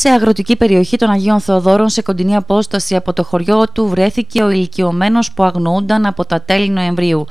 Σε αγροτική περιοχή των Αγίων Θεοδόρων, σε κοντινή απόσταση από το χωριό του, βρέθηκε ο ηλικιωμένος που αγνοούνταν από τα τέλη Νοεμβρίου.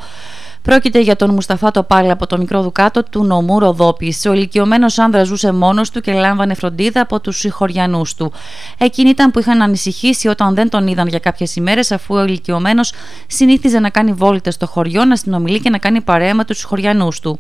Πρόκειται για τον Μουσταφά Τοπάλη από το μικρό δουκάτο του νομού Ροδόπης. Ο ηλικιωμένος άνδρα ζούσε μόνος του και λάμβανε φροντίδα από τους συγχωριανούς του. Εκείνοι ήταν που είχαν ανησυχήσει όταν δεν τον είδαν για κάποιες ημέρες, αφού ο ηλικιωμένος συνήθιζε να κάνει βόλτες στο χωριό, να συνομιλεί και να κάνει παρέα με τους συγχωριανούς του.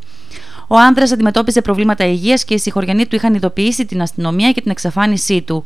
Ο άνδρας αντιμετώπιζε προβλήματα υγείας και οι συγχωριανοί του είχαν ειδοποιήσει την αστυνομία για την εξαφάνισή του.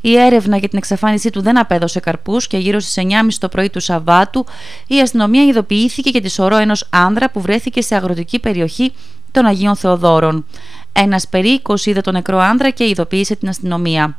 Η έρευνα για την εξαφάνισή του δεν απέδωσε καρπούς και γύρω στις 9.30 το πρωί του Σαββάτου η αστυνομία ειδοποιήθηκε για τη σωρό ενός άνδρα που βρέθηκε σε αγροτική περιοχή των Αγίων Θεοδόρων. Ένας περίοικο είδε τον νεκρό άνδρα και ειδοποίησε την αστυνομία.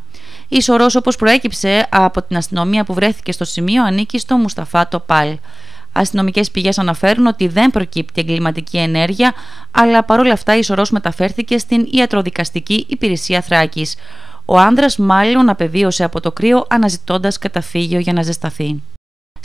Η σωρός, όπως προέκυψε από την αστυνομία που βρέθηκε στο σημείο, ανήκει στο Μουσταφά Τοπάλ. Αστυνομικές πηγές αναφέρουν ότι δεν προκύπτει εγκληματική ενέργεια, αλλά παρόλα αυτά η σωρό μεταφέρθηκε στην ιατροδικαστική υπηρεσία Θράκης. Ο άνδρας μάλλον απεβίωσε από το κρύο αναζητώντας καταφύγιο για να ζεσταθεί.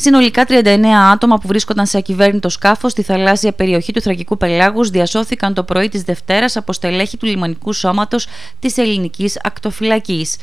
Συνολικά 39 άτομα που βρίσκονταν σε ακυβέρνητο σκάφος στη θαλάσσια περιοχή του Θρακικού Πελάγους διασώθηκαν το πρωί της Δευτέρας από στελέχη του λιμανικού σώματος της ελληνικής ακτοφυλακής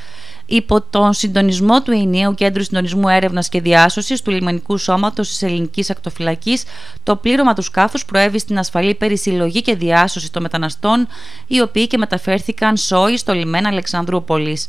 υπό τον συντονισμό του Ενιαίου Κέντρου Συντονισμού Έρευνας και Διάσωσης του Λιμανικού Σώματος της Ελληνικής Ακτοφυλακής, το πλήρωμα του σκάφους προέβη στην ασφαλή περισυλλογή και διάσωση των μεταναστών, οι οποίοι και μεταφέρθηκαν σόι στο λιμένα Αλεξανδρούπολης.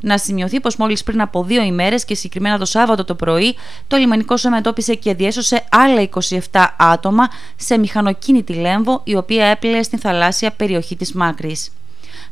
Να σημειωθεί πως μόλις πριν από δύο ημέρες και συγκεκριμένα το Σάββατο το πρωί, το λιμανικό σώμα εντόπισε και διέσωσε άλλα 27 άτομα σε μηχανοκίνητη λέμβο, η οποία έπλεε στην θαλάσσια περιοχή της Μάκρης.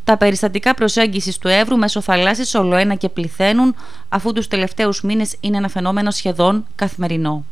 Τα περιστατικά προσέγγισης του Εύρου μέσω θαλάσσης ολοένα και πληθαίνουν, αφού τους τελευταίους μήνες είναι ένα φαινόμενο σχεδόν καθημερινό.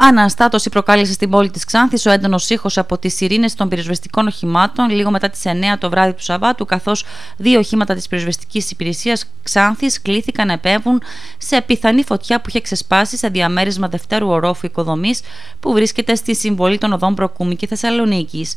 Αναστάτωση προκάλεσε στην πόλη της Ξάνθης ο έντονος ήχος από τις σιρήνες των πυροσβεστικών οχημάτων λίγο μετά τις 9 το βράδυ του Σαββάτου, καθώς δύο οχήματα της πυροσβεστικής υπηρεσίας Ξάνθης κλήθηκαν να επέμβουν σε πιθανή φωτιά που είχε ξεσπάσει σε διαμέρισμα δευτέρου ορόφου οικοδομής που βρίσκεται στη συμβολή των οδών Προκούμη και Θεσσαλονίκης.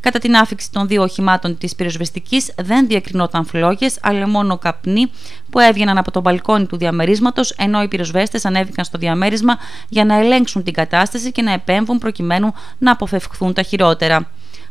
Κατά την άφηξη των δύο οχημάτων της πυροσβεστικής δεν διακρινόταν φλόγες, αλλά μόνο καπνοί που έβγαιναν από το μπαλκόνι του διαμερίσματος, ενώ οι πυροσβέστες ανέβηκαν στο διαμέρισμα για να ελέγξουν την κατάσταση και να επέμβουν προκειμένου να αποφευχθούν τα χειρότερα.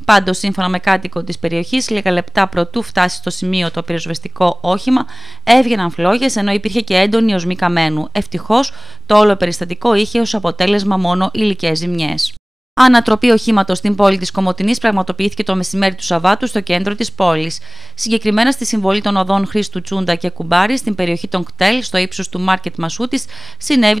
Πάντως, σύμφωνα με κάτοικο της περιοχής, λίγα λεπτά προτού φτάσει στο σημείο το πυροσβεστικό όχημα, έβγαιναν φλόγες ενώ υπήρχε και έντονη οσμή καμένου. Ευτυχώς, το όλο περιστατικό είχε ως αποτέλεσμα μόνο υλικέ ζημιές. Ανατροπή οχήματος στην πόλη της Κομωτινής πραγματοποιήθηκε το μεσημέρι του Σαββάτου στο κέντρο της πόλης. Συγκεκριμένα στη συμβολή των οδών Χρήστου Τσούντα και Κουμπάρη, στην περιοχή των Κτέλ, στο ύψος του Μάρκετ Μασούτης, συνέβη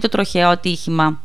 το τροχαίο ατύχημα.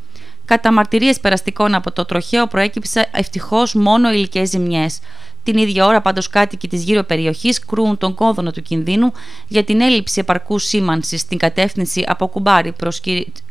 Κατά μαρτυρίε περαστικών από το τροχαίο προέκυψε ευτυχώς μόνο υλικέ ζημιές. Την ίδια ώρα, πάντως, κάτοικοι της γύρω περιοχής κρούν τον κόδωνα του κινδύνου για την έλλειψη επαρκούς σήμανσης στην κατεύθυνση από κουμπάρι προς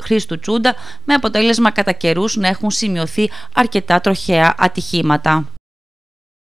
Χρήστου Τσούντα, με αποτέλεσμα κατά καιρούς να έχουν σημειωθεί αρκετά τροχαία ατυχήματα.